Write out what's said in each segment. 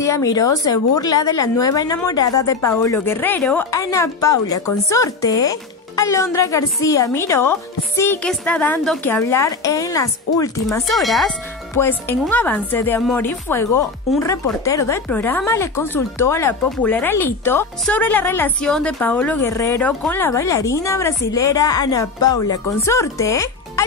García Miró se burla de la nueva enamorada de Paolo Guerrero, Ana Paula Consorte. Alondra García Miró sí que está dando que hablar en las últimas horas, pues en un avance de Amor y Fuego, un reportero del programa le consultó a la popular Alito sobre la relación de Paolo Guerrero con la bailarina brasilera Ana Paula Consorte a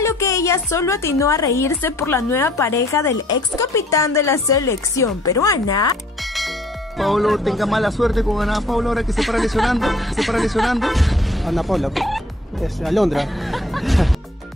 lo que ella solo atinó a reírse por la nueva pareja del ex capitán de la selección peruana. Paolo tenga mala suerte con Ana Paula ahora que se para lesionando, se para lesionando. Ana Paula, es Alondra.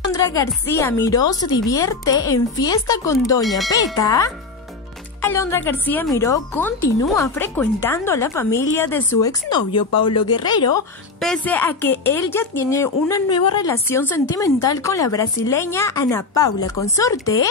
Alondra García Miró se divierte en fiesta con Doña Peta. Alondra García Miró continúa frecuentando a la familia de su exnovio Paulo Guerrero, pese a que él ya tiene una nueva relación sentimental con la brasileña Ana Paula Consorte.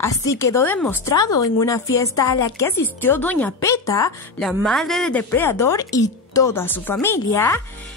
Así quedó demostrado en una fiesta a la que asistió Doña Peta, la madre del depredador y toda su familia.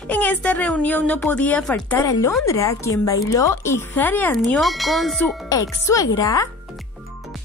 En esta reunión no podía faltar Alondra, quien bailó y jareaneó con su ex suegra.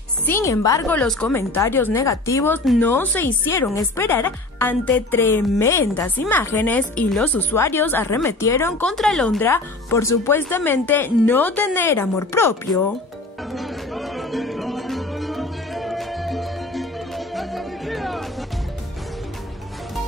Sin embargo, los comentarios negativos no se hicieron esperar ante tremendas imágenes y los usuarios arremetieron contra Londra por supuestamente no tener amor propio.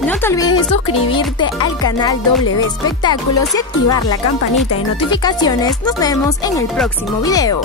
No te olvides de suscribirte al canal W Espectáculos y activar la campanita de notificaciones. Nos vemos en el próximo video.